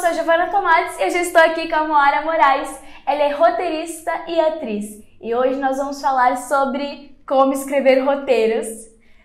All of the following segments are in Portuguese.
sou Giovana Tomates e eu já estou aqui com a Moara Moraes. Ela é roteirista e atriz. E hoje nós vamos falar sobre como escrever roteiros.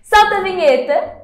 Solta a vinheta!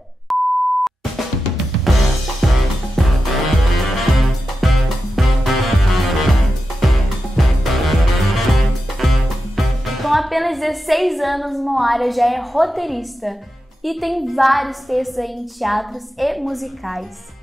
Com apenas 16 anos, Moara já é roteirista e tem vários textos em teatros e musicais.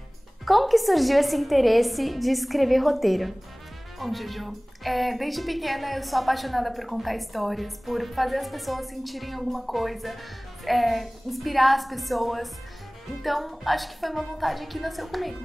Como que surgiu esse interesse de escrever roteiro? Bom, Jojo, é, desde pequena eu sou apaixonada por contar histórias, por fazer as pessoas sentirem alguma coisa, é, inspirar as pessoas. Então, acho que foi uma vontade que nasceu comigo.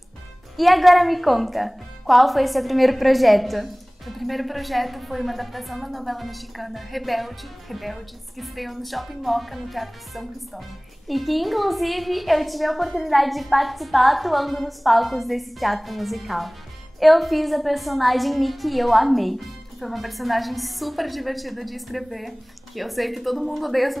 E agora me conta, qual foi seu primeiro projeto? O primeiro projeto foi uma adaptação da novela mexicana Rebelde, Rebeldes, que estreou no Shopping Moca, no Teatro São Cristóvão. E que, inclusive, eu tive a oportunidade de participar atuando nos palcos desse teatro musical. Eu fiz a personagem Mickey e eu amei. Foi uma personagem super divertida de escrever, que eu sei que todo mundo odeia essa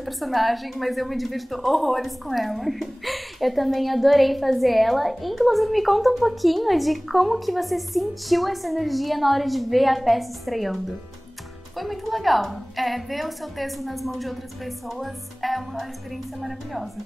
personagem, mas eu me divirto horrores com ela. eu também adorei fazer ela. Inclusive, me conta um pouquinho de como que você sentiu essa energia na hora de ver a peça estreando. Foi muito legal. É, ver o seu texto nas mãos de outras pessoas é uma experiência maravilhosa.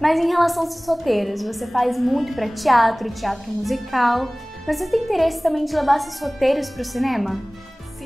Mas em relação aos seus roteiros, você faz muito para teatro, teatro musical. Mas você tem interesse também de levar seus roteiros para o cinema?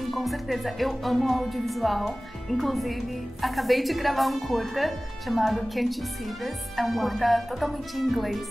Sim, com certeza. Eu amo audiovisual. Inclusive, acabei de gravar um curta chamado Can't You See This. É um curta totalmente em inglês.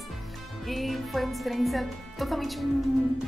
E foi uma experiência totalmente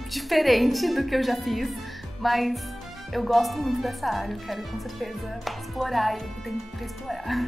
diferente do que eu já fiz, mas eu gosto muito dessa área. Eu quero com certeza explorar e tem que explorar.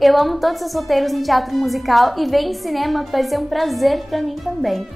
Eu amo todos os roteiros no teatro musical e ver em cinema vai ser um prazer para mim também.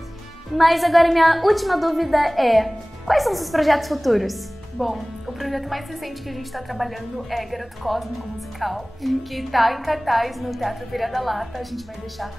Mas agora minha última dúvida é: quais são seus projetos futuros? Bom, o projeto mais recente que a gente está trabalhando é Garoto Cósmico Musical, uhum. que está em cartaz no Teatro Vira da Lata. A gente vai deixar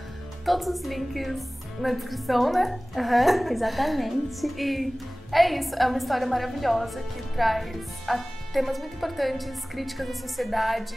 todos os links na descrição, né? Uhum, exatamente. e é isso, é uma história maravilhosa que traz temas muito importantes, críticas à sociedade,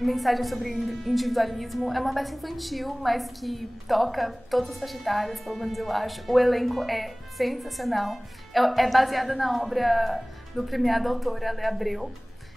mensagem sobre individualismo. É uma peça infantil, mas que toca todas as faixas etárias, pelo menos eu acho. O elenco é sensacional. É, é baseada na obra do premiado autor Ale Abreu,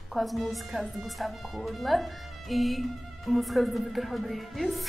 com as músicas do Gustavo Kurla e músicas do Vitor Rodrigues.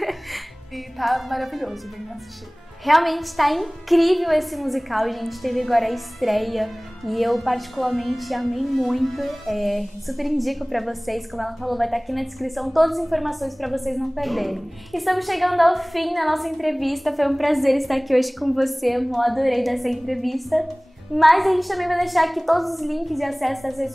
e tá maravilhoso, venham assistir. Realmente está incrível esse musical, gente. Teve agora a estreia e eu particularmente amei muito. É, super indico para vocês, como ela falou, vai estar tá aqui na descrição todas as informações para vocês não perderem. Estamos chegando ao fim da nossa entrevista. Foi um prazer estar aqui hoje com você. Eu adorei dessa entrevista. Mas a gente também vai deixar aqui todos os links de acesso às redes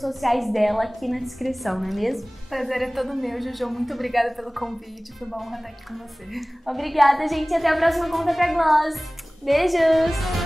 sociais dela aqui na descrição, não é mesmo? Prazer é todo meu, Jojo. Muito obrigada pelo convite. Foi uma honra estar aqui com você. Obrigada, gente. Até a próxima conta pra Gloss. Beijos!